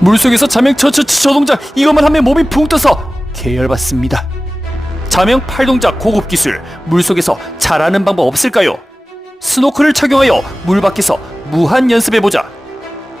물속에서 자명 처처처 저 동작 이것만 하면 몸이 붕 떠서 계열받습니다. 자명 팔 동작 고급 기술 물속에서 잘하는 방법 없을까요? 스노클을 착용하여 물 밖에서 무한 연습해보자.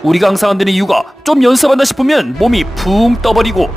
우리가 항상 안 되는 이유가 좀 연습한다 싶으면 몸이 붕 떠버리고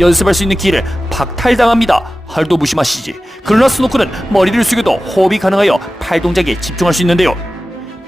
연습할 수 있는 기회를 박탈당합니다. 할도 무심하시지. 그러나 스노클은 머리를 숙여도 호흡이 가능하여 팔 동작에 집중할 수 있는데요.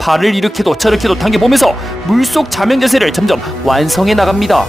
발을 이렇게도 저렇게도 당겨보면서 물속 자명 자세를 점점 완성해 나갑니다.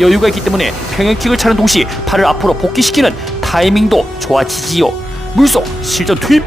여유가 있기 때문에 평행킥을 차는 동시에 팔을 앞으로 복귀시키는 타이밍도 좋아지지요. 물속 실전 투입!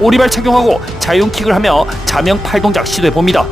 오리발 착용하고 자용킥을 하며 자명 팔 동작 시도해 봅니다.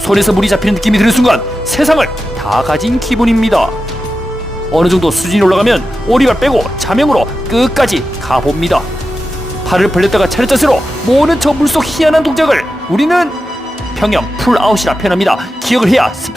손에서 물이 잡히는 느낌이 드는 순간 세상을 다 가진 기분입니다. 어느 정도 수준이 올라가면 오리발 빼고 자명으로 끝까지 가봅니다. 팔을 벌렸다가 자세로 모으는 저 물속 희한한 동작을 우리는 평형 풀아웃이라 표현합니다. 기억을 해야 습득